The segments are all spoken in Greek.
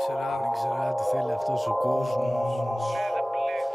ήξερα, αν ήξερα τι θέλει αυτός ο κόσμος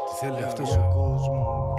Τι θέλει αυτός ο κόσμος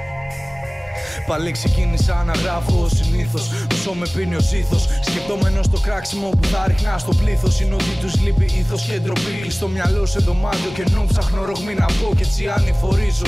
Πάλι ξεκίνησα να γράφω συνήθως. Όσο με πίνει ο ζήθος. Σκεπτόμενος το κράξιμο που θα ρίχνα στο πλήθος. Είναι ότι τους λείπει ήθος και ντροπή. Κλειστό μυαλό σε δωμάτιο και νου ψάχνω ρογμή να πω και έτσι ανηφορίζω.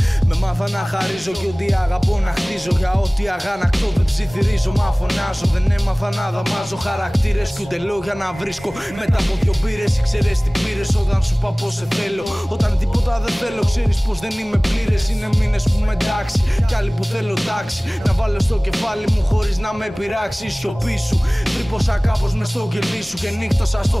Με μάθα να χαρίζω και ότι αγαπώ να χτίζω. Για ό,τι αγανακτώ δεν ψιθυρίζω. Μα φωνάζω, δεν έμαθα να δαμάζω χαρακτήρες και ούτε λόγια να βρίσκω. Μετά από δυο μπύρες, ήξερες τι πήρες όταν σου είπα πώς σε θέλω. Όταν τίποτα δεν θέλω, ξέρεις πως δεν είμαι πλήρες. Είναι μήνες που με εντάξει, κι άλλοι που θέλω τάξη. Να βάλω στο κεφάλι μου χωρίς να με πειράξει η σιωπή σου. Τρύπωσα κάπως μες στο κελί σου και νύχτωσα στο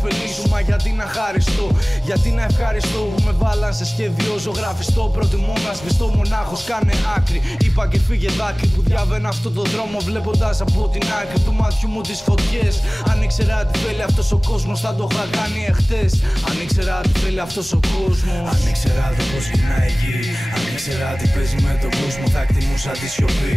φελί σου. Μα γιατί να χαριστώ, γιατί να ευχαριστώ που με βάλαν σε σχέδιο ζωγραφιστό. Προτιμώ να σβηστώ μονάχος, κάνε άκρη. Είπα και φύγε δάκρυ που διάβαινα αυτό το δρόμο βλέποντας από την άκρη του μάτιου μου τις φωτιές. Αν ήξερα τι θέλει αυτός ο κόσμος, θα το είχα κάνει εχθές. Αν ήξερα τι θέλει αυτός ο κόσμος. Αν ήξερα το πως γυρνάει γη Αν ήξερα τι παίζει με τον κόσμο θα εκτιμούσα τη σιωπή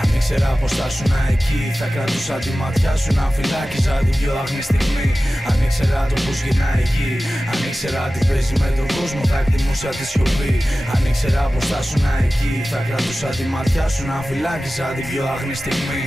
Αν ήξερα πως θα ήσουν εκεί θα κρατούσα τη ματιά σου να φυλάκιζα την πιο άγνη στιγμή. Αν ήξερα το πως γυρνάει γη Αν ήξερα τι παίζει με τον κόσμο θα εκτιμούσα τη σιωπή. Αν ήξερα πως θα ήσουν εκεί θα κρατούσα τη ματιά σου να φυλάκιζα την πιο άγνη στιγμή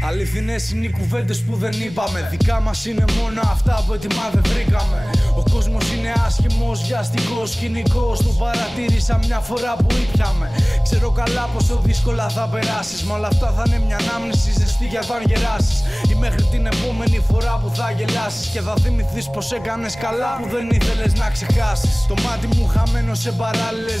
Αληθινές είναι οι κουβέντες που δεν είπαμε. Δικά μας είναι μόνο αυτά που έτοιμα δεν βρήκαμε. Ο κόσμος είναι άσχημος, βιαστικό, σκηνικός. Το παρατήρησα μια φορά που ήπιαμε. Ξέρω καλά πόσο δύσκολα θα περάσεις. Μα όλα αυτά θα είναι μια ανάμνηση ζεστή για όταν γεράσεις. Ή μέχρι την επόμενη φορά που θα γελάσεις. Και θα θυμηθείς πως έκανες καλά που δεν ήθελες να ξεχάσεις. Το μάτι μου χαμένο σε παράλληλες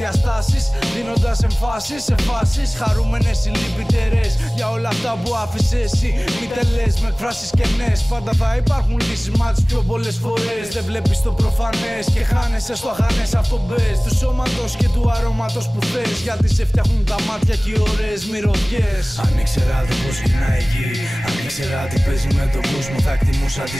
διαστάσεις. Δίνοντας εμφάσεις σε φάσεις. Χαρούμενες οι λυπητερέ για όλα αυτά που άφησες εσύ. Μη τελέ με εκφράσεις κενέ. Πάντα θα υπάρχουν λύσεις, μα τις πιο πολλές φορές. Δεν βλέπεις το προφανές και χάνεσαι στο αχανές αυτό μπες. Του σώματος και του αρώματος που θες. Γιατί σε φτιάχνουν τα μάτια και οι ωραίες μυρωδιές. Αν ήξερα το πως γυρνάει γη Αν ήξερα τι παίζει με τον κόσμο θα εκτιμούσα τη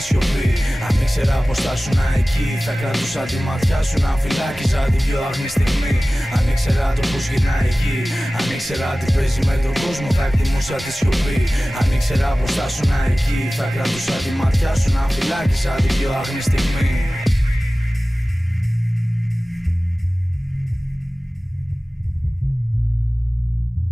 σιωπή. Αν ήξερα πως θα ήσουν εκεί θα κρατούσα τη ματιά σου να φυλάκιζα την πιο άγνη στιγμή. Αν ήξερα το πως γυρνάει γη Αν ήξερα τι παίζει με τον κόσμο θα εκτιμούσα τη σιωπή. Αν ήξερα πως θα ήσουν εκεί θα κρατούσα τη ματιά σου να φυλάκιζα την πιο άγνη στιγμή